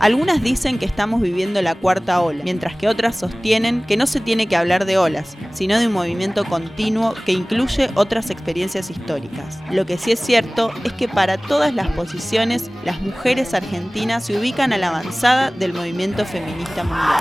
Algunas dicen que estamos viviendo la cuarta ola, mientras que otras sostienen que no se tiene que hablar de olas, sino de un movimiento continuo que incluye otras experiencias históricas. Lo que sí es cierto es que para todas las posiciones, las mujeres argentinas se ubican a la avanzada del movimiento feminista mundial.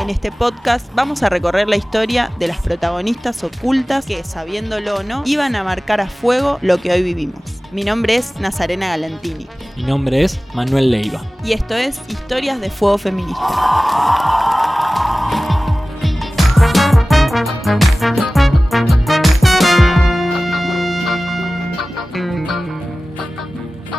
En este podcast vamos a recorrer la historia de las protagonistas ocultas que, sabiéndolo o no, iban a marcar a fuego lo que hoy vivimos. Mi nombre es Nazarena Galantini. Mi nombre es Manuel Leiva. Y esto es Historias de Fuego Feminista.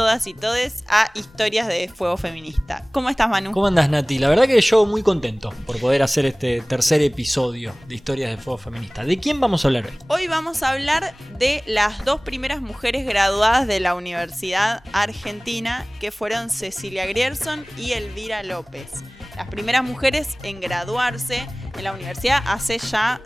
Todas y todes a Historias de Fuego Feminista. ¿Cómo estás, Manu? ¿Cómo andas, Nati? La verdad que yo muy contento por poder hacer este tercer episodio de Historias de Fuego Feminista. ¿De quién vamos a hablar hoy? Hoy vamos a hablar de las dos primeras mujeres graduadas de la Universidad Argentina, que fueron Cecilia Grierson y Elvira López. Las primeras mujeres en graduarse en la universidad hace ya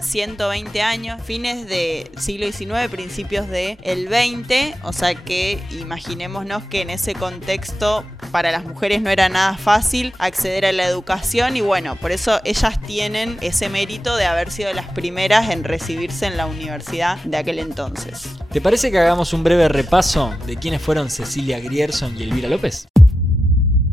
120 años, fines del siglo XIX, principios del el 20, o sea que imaginémonos que en ese contexto para las mujeres no era nada fácil acceder a la educación y bueno, por eso ellas tienen ese mérito de haber sido las primeras en recibirse en la universidad de aquel entonces. ¿Te parece que hagamos un breve repaso de quiénes fueron Cecilia Grierson y Elvira López?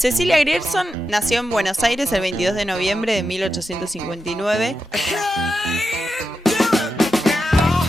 Cecilia Grierson nació en Buenos Aires el 22 de noviembre de 1859.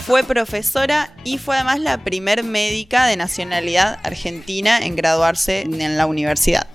Fue profesora y fue además la primer médica de nacionalidad argentina en graduarse en la universidad.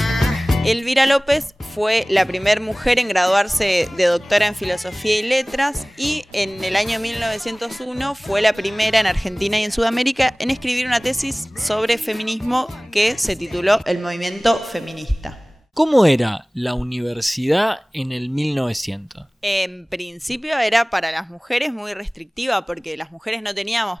Elvira López fue la primera mujer en graduarse de doctora en Filosofía y Letras y en el año 1901 fue la primera en Argentina y en Sudamérica en escribir una tesis sobre feminismo que se tituló El movimiento feminista. ¿Cómo era la universidad en el 1900? En principio era para las mujeres muy restrictiva porque las mujeres no teníamos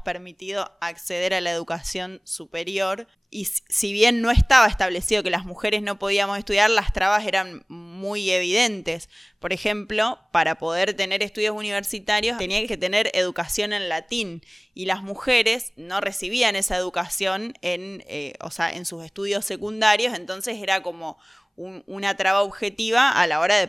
permitido acceder a la educación superior y si bien no estaba establecido que las mujeres no podíamos estudiar, las trabas eran muy evidentes. Por ejemplo, para poder tener estudios universitarios tenía que tener educación en latín y las mujeres no recibían esa educación en, eh, o sea, en sus estudios secundarios, entonces era como una traba objetiva a la hora de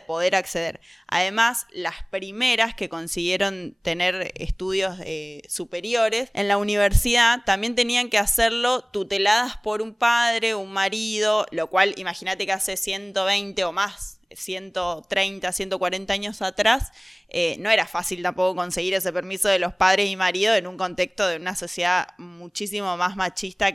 poder acceder. Además, las primeras que consiguieron tener estudios eh, superiores en la universidad también tenían que hacerlo tuteladas por un padre, un marido, lo cual imagínate que hace 120 o más 130, 140 años atrás, eh, no era fácil tampoco conseguir ese permiso de los padres y maridos en un contexto de una sociedad muchísimo más machista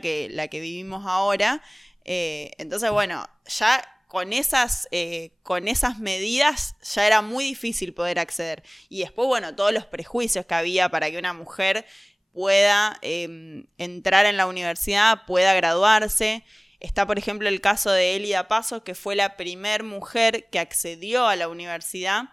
que la que vivimos ahora. Eh, entonces, bueno, ya con esas, eh, con esas medidas ya era muy difícil poder acceder. Y después, bueno, todos los prejuicios que había para que una mujer pueda em, entrar en la universidad, pueda graduarse. Está, por ejemplo, el caso de Elida Pasos, que fue la primer mujer que accedió a la universidad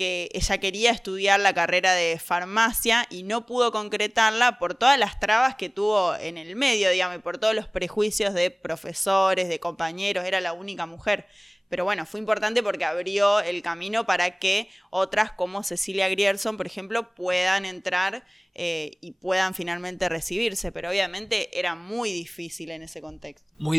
que ella quería estudiar la carrera de farmacia y no pudo concretarla por todas las trabas que tuvo en el medio, digamos, y por todos los prejuicios de profesores, de compañeros, era la única mujer. Pero bueno, fue importante porque abrió el camino para que otras como Cecilia Grierson, por ejemplo, puedan entrar eh, y puedan finalmente recibirse, pero obviamente era muy difícil en ese contexto. Muy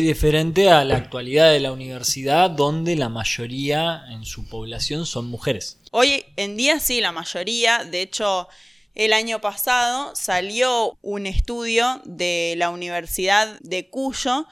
diferente a la actualidad de la universidad, donde la mayoría en su población son mujeres. Hoy en día sí, la mayoría, de hecho... El año pasado salió un estudio de la Universidad de Cuyo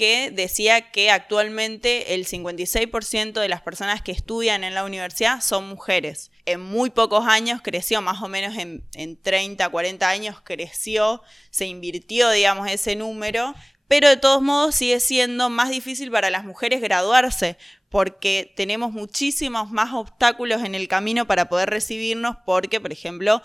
que decía que actualmente el 56% de las personas que estudian en la universidad son mujeres. En muy pocos años creció, más o menos en, en 30, 40 años creció, se invirtió, digamos, ese número, pero de todos modos sigue siendo más difícil para las mujeres graduarse, porque tenemos muchísimos más obstáculos en el camino para poder recibirnos, porque, por ejemplo,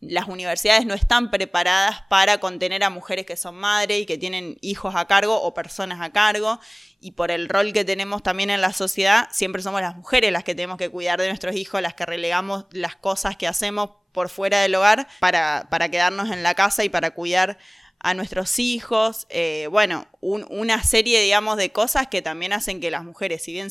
las universidades no están preparadas para contener a mujeres que son madres y que tienen hijos a cargo o personas a cargo, y por el rol que tenemos también en la sociedad, siempre somos las mujeres las que tenemos que cuidar de nuestros hijos, las que relegamos las cosas que hacemos por fuera del hogar para, para quedarnos en la casa y para cuidar a nuestros hijos, eh, bueno, una serie, digamos, de cosas que también hacen que las mujeres, si bien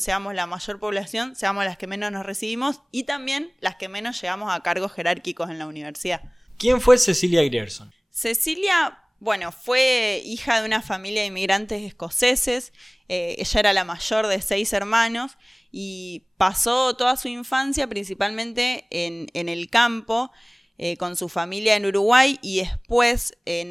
seamos la mayor población, seamos las que menos nos recibimos y también las que menos llegamos a cargos jerárquicos en la universidad. ¿Quién fue Cecilia Grierson? Cecilia, bueno, fue hija de una familia de inmigrantes escoceses, eh, ella era la mayor de seis hermanos y pasó toda su infancia principalmente en, en el campo, eh, con su familia en Uruguay y después en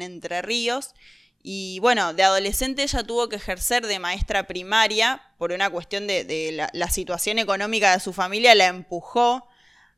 Entre Ríos. Y bueno, de adolescente ella tuvo que ejercer de maestra primaria por una cuestión de, la, situación económica de su familia, la empujó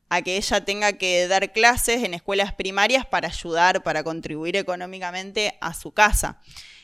a que ella tenga que dar clases en escuelas primarias para ayudar, para contribuir económicamente a su casa.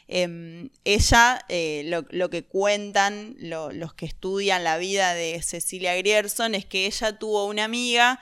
Em, ella, eh, lo, que cuentan los que estudian la vida de Cecilia Grierson es que ella tuvo una amiga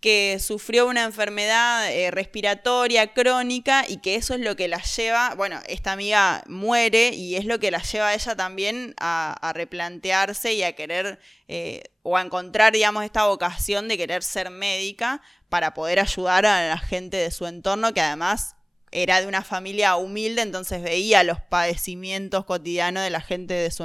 que sufrió una enfermedad eh, respiratoria crónica y que eso es lo que la lleva, bueno, esta amiga muere y es lo que la lleva a ella también a, replantearse y a querer eh, o a encontrar, digamos, esta vocación de querer ser médica para poder ayudar a la gente de su entorno que además era de una familia humilde, entonces veía los padecimientos cotidianos de la gente de su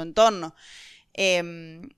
entorno. Em,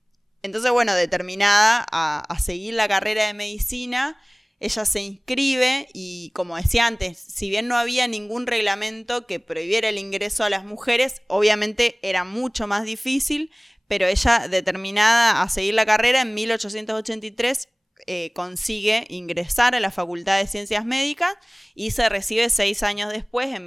entonces, bueno, determinada a, seguir la carrera de medicina, ella se inscribe y, como decía antes, si bien no había ningún reglamento que prohibiera el ingreso a las mujeres, obviamente era mucho más difícil, pero ella, determinada a seguir la carrera, en 1883 eh, consigue ingresar a la Facultad de Ciencias Médicas y se recibe seis años después, en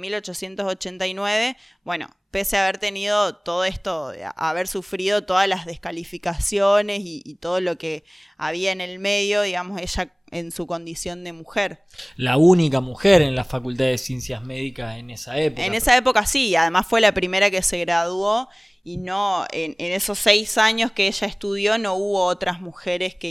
1889, bueno, pese a haber tenido todo esto, haber sufrido todas las descalificaciones y, todo lo que había en el medio, digamos, ella en su condición de mujer. La única mujer en la Facultad de Ciencias Médicas en esa época. En esa época sí, además fue la primera que se graduó y no, en, esos seis años que ella estudió no hubo otras mujeres que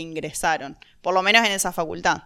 ingresaron, por lo menos en esa facultad.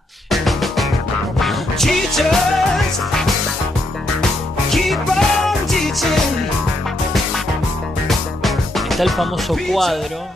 Está el famoso cuadro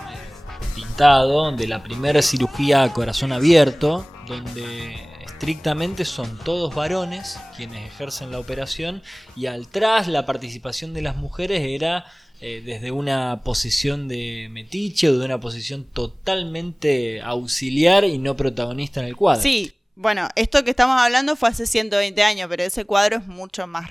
pintado de la primera cirugía a corazón abierto, donde estrictamente son todos varones quienes ejercen la operación y al tras la participación de las mujeres era eh, desde una posición de metiche o de una posición totalmente auxiliar y no protagonista en el cuadro. Sí, bueno, esto que estamos hablando fue hace 120 años, pero ese cuadro es mucho más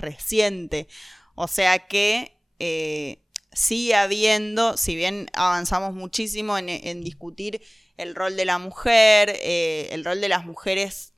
reciente. O sea que eh, sigue habiendo, si bien avanzamos muchísimo en, discutir el rol de la mujer, eh, el rol de las mujeres,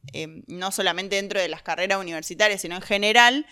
no solamente dentro de las carreras universitarias, sino en general,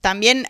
también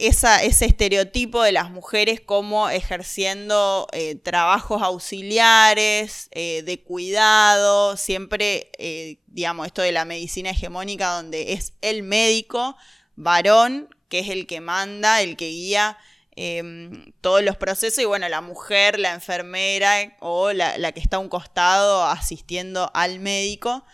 ese estereotipo de las mujeres como ejerciendo eh, trabajos auxiliares, eh, de cuidado, siempre, eh, digamos, esto de la medicina hegemónica donde es el médico varón, que es el que manda, el que guía em, todos los procesos, y bueno, la mujer, la enfermera o la, la que está a un costado asistiendo al médico,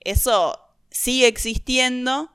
eso sigue existiendo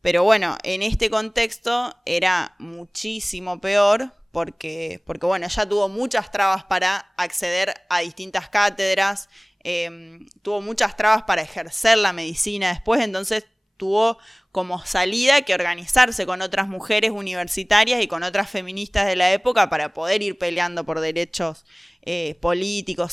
pero bueno, en este contexto era muchísimo peor porque, porque bueno, ella tuvo muchas trabas para acceder a distintas cátedras, em, tuvo muchas trabas para ejercer la medicina después, entonces tuvo como salida que organizarse con otras mujeres universitarias y con otras feministas de la época para poder ir peleando por derechos eh, políticos,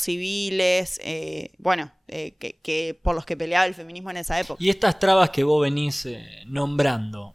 civiles, eh, bueno, eh, que, por los que peleaba el feminismo en esa época. Y estas trabas que vos venís nombrando,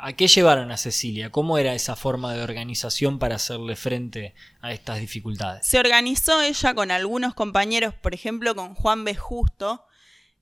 ¿a qué llevaron a Cecilia? ¿Cómo era esa forma de organización para hacerle frente a estas dificultades? Se organizó ella con algunos compañeros, por ejemplo, con Juan B. Justo,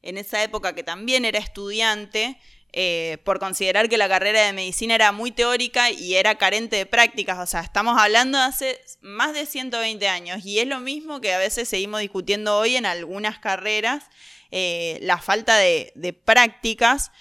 en esa época que también era estudiante, eh, por considerar que la carrera de medicina era muy teórica y era carente de prácticas. O sea, estamos hablando de hace más de 120 años y es lo mismo que a veces seguimos discutiendo hoy en algunas carreras, eh, la falta de, prácticas.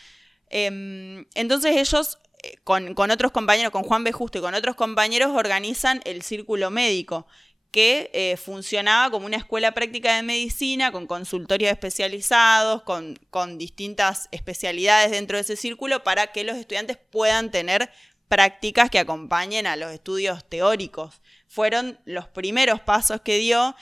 Em, entonces ellos, eh, con, con otros compañeros, con Juan B. Justo y con otros compañeros, organizan el círculo médico que eh, funcionaba como una escuela práctica de medicina, con consultorios especializados, con, con, distintas especialidades dentro de ese círculo, para que los estudiantes puedan tener prácticas que acompañen a los estudios teóricos. Fueron los primeros pasos que dio.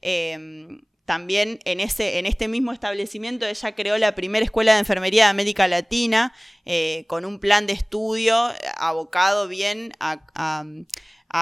Em, también en, ese, en este mismo establecimiento ella creó la primera escuela de enfermería de América Latina eh, con un plan de estudio abocado bien a,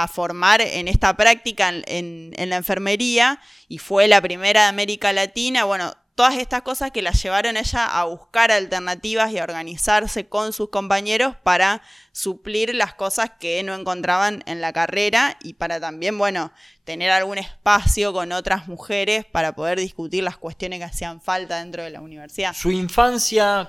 formar en esta práctica en, en, la enfermería y fue la primera de América Latina. Bueno, todas estas cosas que la llevaron ella a buscar alternativas y a organizarse con sus compañeros para suplir las cosas que no encontraban en la carrera y para también, bueno, tener algún espacio con otras mujeres para poder discutir las cuestiones que hacían falta dentro de la universidad. Su infancia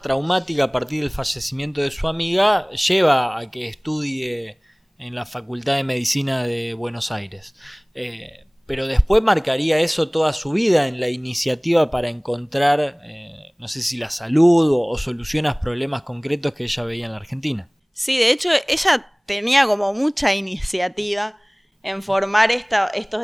traumática a partir del fallecimiento de su amiga lleva a que estudie en la Facultad de Medicina de Buenos Aires. Eh, pero después marcaría eso toda su vida en la iniciativa para encontrar, eh, no sé si la salud o, soluciones a problemas concretos que ella veía en la Argentina. Sí, de hecho ella tenía como mucha iniciativa en formar estos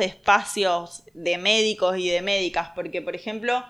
espacios de médicos y de médicas, porque por ejemplo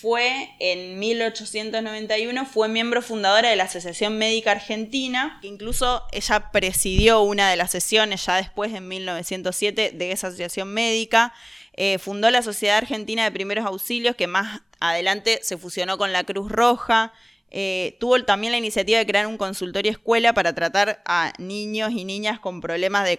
fue en 1891, fue miembro fundadora de la Asociación Médica Argentina, incluso ella presidió una de las sesiones ya después, en 1907, de esa asociación médica. Eh, fundó la Sociedad Argentina de Primeros Auxilios, que más adelante se fusionó con la Cruz Roja. Eh, tuvo también la iniciativa de crear un consultorio escuela para tratar a niños y niñas con problemas de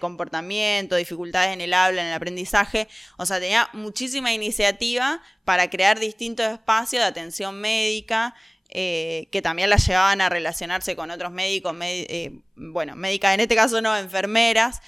comportamiento, dificultades en el habla, en el aprendizaje. O sea, tenía muchísima iniciativa para crear distintos espacios de atención médica. Eh, que también la llevaban a relacionarse con otros médicos, eh, bueno, médicas en este caso no, enfermeras,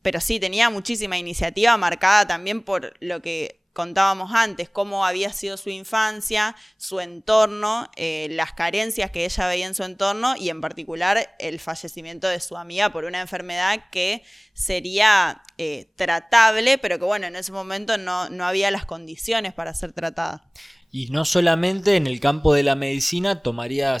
pero sí, tenía muchísima iniciativa marcada también por lo que contábamos antes, cómo había sido su infancia, su entorno, eh, las carencias que ella veía en su entorno y en particular el fallecimiento de su amiga por una enfermedad que sería eh, tratable, pero que bueno, en ese momento no, no había las condiciones para ser tratada. Y no solamente en el campo de la medicina tomaría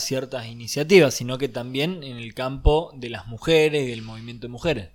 ciertas iniciativas, sino que también en el campo de las mujeres y del movimiento de mujeres.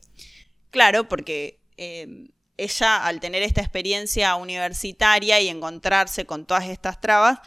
Claro, porque eh, ella al tener esta experiencia universitaria y encontrarse con todas estas trabas,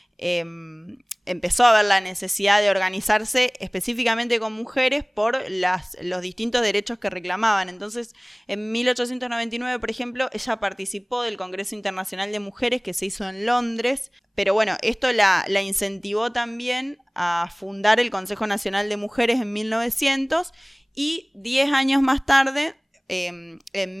em, empezó a ver la necesidad de organizarse específicamente con mujeres por los distintos derechos que reclamaban. Entonces, en 1899, por ejemplo, ella participó del Congreso Internacional de Mujeres que se hizo en Londres, pero bueno, esto la, la incentivó también a fundar el Consejo Nacional de Mujeres en 1900 y 10 años más tarde Em, en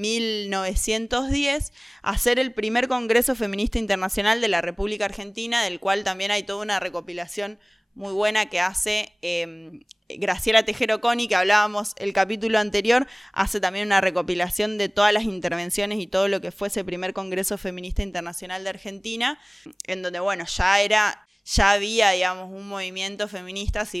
1910 hacer el primer Congreso Feminista Internacional de la República Argentina, del cual también hay toda una recopilación muy buena que hace em, Graciela Tejero Coni, que hablábamos el capítulo anterior, hace también una recopilación de todas las intervenciones y todo lo que fue ese primer Congreso Feminista Internacional de Argentina, en donde, bueno, ya era ya había, digamos, un movimiento feminista, si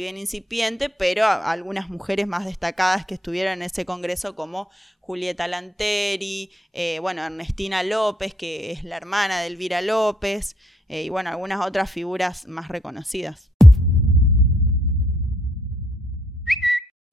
bien incipiente, pero algunas mujeres más destacadas que estuvieron en ese congreso, como Julieta Lanteri, eh, bueno, Ernestina López, que es la hermana de Elvira López, eh, y bueno, algunas otras figuras más reconocidas.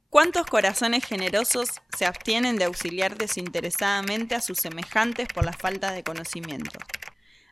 ¿Cuántos corazones generosos se abstienen de auxiliar desinteresadamente a sus semejantes por la falta de conocimiento?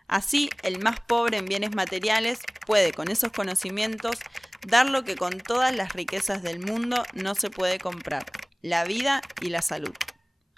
Así, el más pobre en bienes materiales puede con esos conocimientos dar lo que con todas las riquezas del mundo no se puede comprar, la vida y la salud.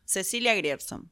Cecilia Grierson.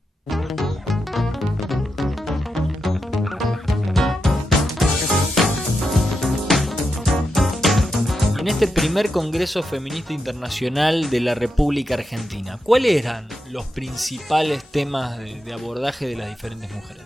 En este primer Congreso Feminista Internacional de la República Argentina, ¿cuáles eran los principales temas de, abordaje de las diferentes mujeres?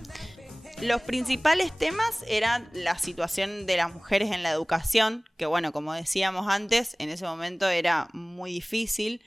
Los principales temas eran la situación de las mujeres en la educación, que bueno, como decíamos antes, en ese momento era muy difícil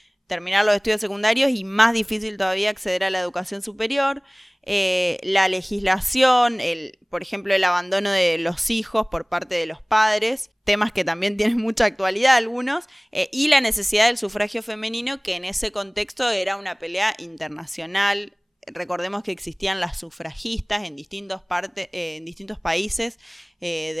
terminar los estudios secundarios y más difícil todavía acceder a la educación superior. Eh, la legislación, por ejemplo, el abandono de los hijos por parte de los padres, temas que también tienen mucha actualidad algunos, eh, y la necesidad del sufragio femenino, que en ese contexto era una pelea internacional. Recordemos que existían las sufragistas en distintos, eh, en distintos países de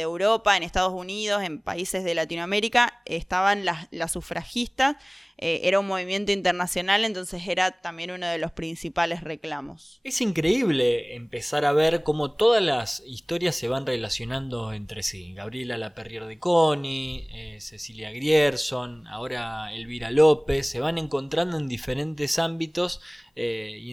Europa, en Estados Unidos, en países de Latinoamérica, estaban las, las sufragistas eh, era un movimiento internacional, entonces era también uno de los principales reclamos. Es increíble empezar a ver cómo todas las historias se van relacionando entre sí. Gabriela Laperrier de Coni, eh, Cecilia Grierson, ahora Elvira López, se van encontrando en diferentes ámbitos eh, y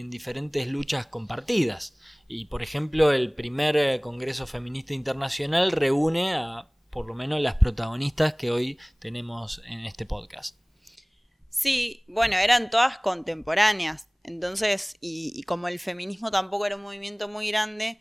en diferentes luchas compartidas. Y por ejemplo, el primer eh, Congreso Feminista Internacional reúne a por lo menos las protagonistas que hoy tenemos en este podcast. Sí, bueno, eran todas contemporáneas. Entonces, y, como el feminismo tampoco era un movimiento muy grande,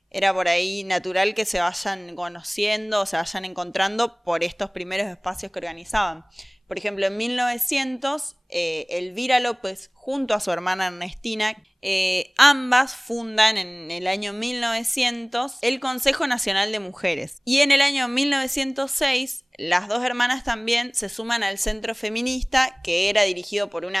era por ahí natural que se vayan conociendo, o se vayan encontrando por estos primeros espacios que organizaban. Por ejemplo, en 1900, eh, Elvira López, junto a su hermana Ernestina, eh, ambas fundan en el año 1900 el Consejo Nacional de Mujeres. Y en el año 1906, las dos hermanas también se suman al Centro Feminista, que era dirigido por una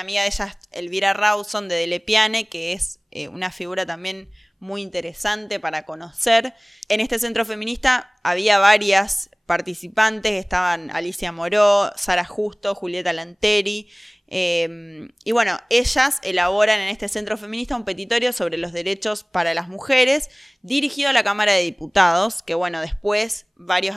amiga de ellas, Elvira Rawson, de Delepiane, que es eh, una figura también muy interesante para conocer. En este centro feminista había varias participantes, estaban Alicia Moró, Sara Justo, Julieta Lanteri. Em, y bueno, ellas elaboran en este centro feminista un petitorio sobre los derechos para las mujeres, dirigido a la Cámara de Diputados, que bueno, después, varios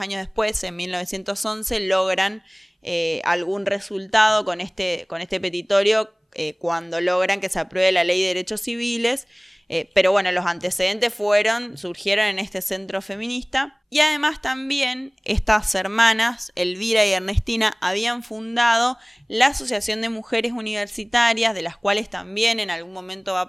años después, en 1911, logran eh, algún resultado con este, con este petitorio eh, cuando logran que se apruebe la ley de derechos civiles. Eh, pero bueno, los antecedentes fueron, surgieron en este centro feminista. Y además también estas hermanas, Elvira y Ernestina, habían fundado la Asociación de Mujeres Universitarias, de las cuales también en algún momento va a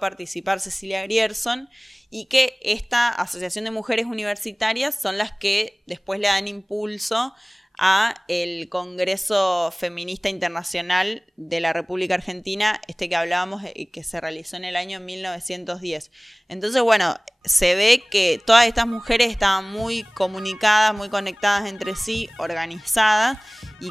participar Cecilia Grierson, y que esta Asociación de Mujeres Universitarias son las que después le dan impulso a el Congreso Feminista Internacional de la República Argentina, este que hablábamos, eh, que se realizó en el año 1910. Entonces, bueno, se ve que todas estas mujeres estaban muy comunicadas, muy conectadas entre sí, organizadas y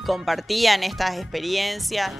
compartían estas experiencias.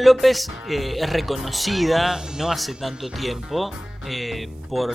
López eh, es reconocida no hace tanto tiempo eh, por,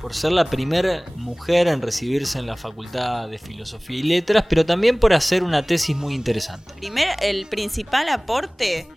por ser la primera mujer en recibirse en la Facultad de Filosofía y Letras, pero también por hacer una tesis muy interesante. El principal aporte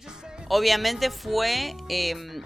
obviamente fue, em,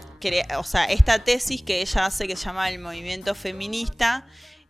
o sea, esta tesis que ella hace que se llama el movimiento feminista,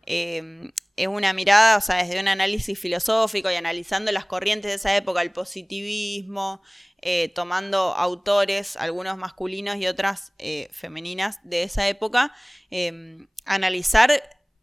em, es una mirada, o sea, desde un análisis filosófico y analizando las corrientes de esa época, el positivismo, eh, tomando autores, algunos masculinos y otras eh, femeninas de esa época, em, analizar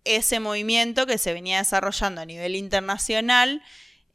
ese movimiento que se venía desarrollando a nivel internacional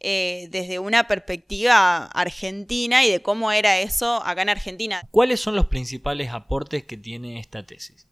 eh, desde una perspectiva argentina y de cómo era eso acá en Argentina. ¿Cuáles son los principales aportes que tiene esta tesis?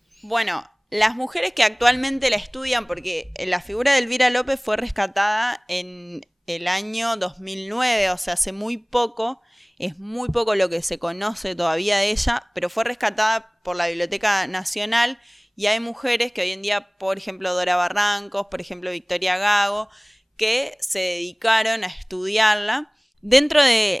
Bueno, las mujeres que actualmente la estudian, porque la figura de Elvira López fue rescatada en el año 2009, o sea, hace muy poco, es muy poco lo que se conoce todavía de ella, pero fue rescatada por la Biblioteca Nacional y hay mujeres que hoy en día, por ejemplo, Dora Barrancos, por ejemplo, Victoria Gago, que se dedicaron a estudiarla Dentro de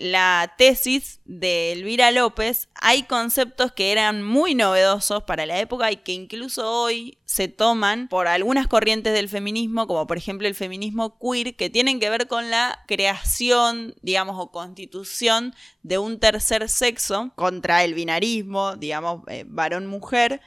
la tesis de Elvira López hay conceptos que eran muy novedosos para la época y que incluso hoy se toman por algunas corrientes del feminismo, como por ejemplo el feminismo queer, que tienen que ver con la creación, digamos, o constitución de un tercer sexo contra el binarismo, digamos, eh, varón-mujer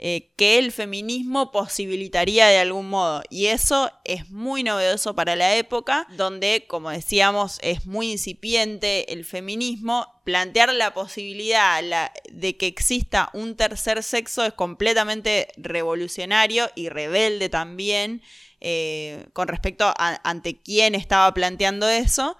eh, que el feminismo posibilitaría de algún modo. Y eso es muy novedoso para la época, donde, como decíamos, es muy incipiente el feminismo. Plantear la posibilidad de que exista un tercer sexo es completamente revolucionario y rebelde también eh, con respecto a ante quién estaba planteando eso.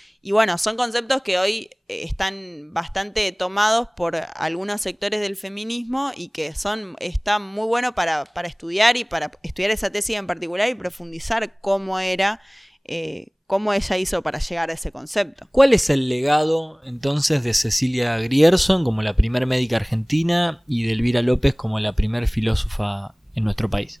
Y bueno, son conceptos que hoy eh, están bastante tomados por algunos sectores del feminismo y que son, están muy buenos para, estudiar y para estudiar esa tesis en particular y profundizar cómo era, eh, cómo ella hizo para llegar a ese concepto. ¿Cuál es el legado entonces de Cecilia Grierson como la primera médica argentina y de Elvira López como la primera filósofa en nuestro país?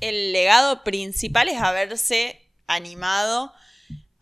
El legado principal es haberse animado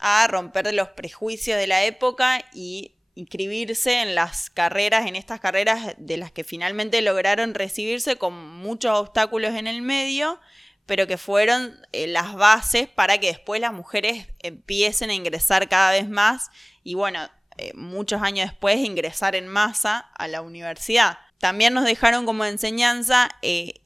a romper los prejuicios de la época y inscribirse en las carreras, en estas carreras de las que finalmente lograron recibirse con muchos obstáculos en el medio, pero que fueron eh, las bases para que después las mujeres empiecen a ingresar cada vez más y bueno, eh, muchos años después ingresar en masa a la universidad. También nos dejaron como enseñanza eh,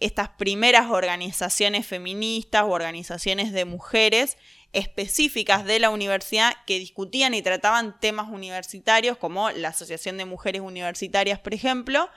estas primeras organizaciones feministas o organizaciones de mujeres específicas de la universidad que discutían y trataban temas universitarios, como la Asociación de Mujeres Universitarias, por ejemplo,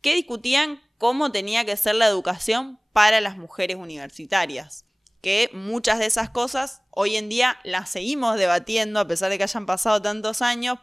que discutían cómo tenía que ser la educación para las mujeres universitarias. Que muchas de esas cosas hoy en día las seguimos debatiendo, a pesar de que hayan pasado tantos años,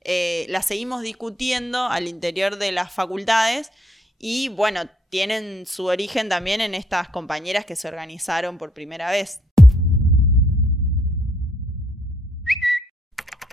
eh, las seguimos discutiendo al interior de las facultades y bueno, tienen su origen también en estas compañeras que se organizaron por primera vez.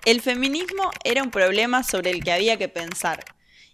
El feminismo era un problema sobre el que había que pensar,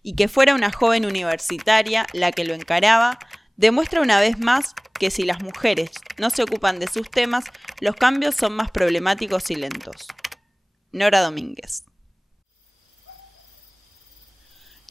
y que fuera una joven universitaria la que lo encaraba, demuestra una vez más que si las mujeres no se ocupan de sus temas, los cambios son más problemáticos y lentos. Nora Domínguez.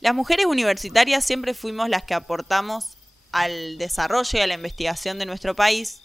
Las mujeres universitarias siempre fuimos las que aportamos al desarrollo y a la investigación de nuestro país,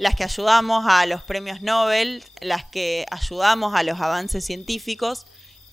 las que ayudamos a los premios Nobel, las que ayudamos a los avances científicos,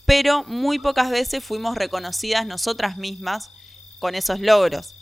pero muy pocas veces fuimos reconocidas nosotras mismas con esos logros.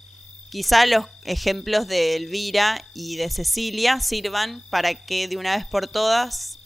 Quizá los ejemplos de Elvira y de Cecilia sirvan para que de una vez por todas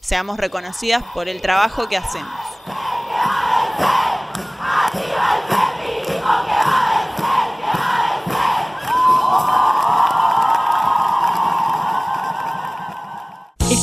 seamos reconocidas por el trabajo que hacemos.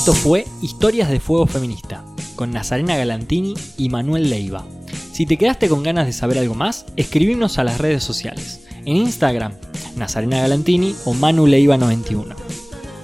Esto fue Historias de Fuego Feminista, con Nazarena Galantini y Manuel Leiva. Si te quedaste con ganas de saber algo más, escribimos a las redes sociales. En Instagram, Nazarena Galantini o Manu Leiva 91.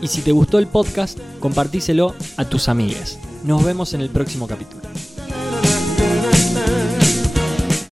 Y si te gustó el podcast, compartíselo a tus amigas. Nos vemos en el próximo capítulo.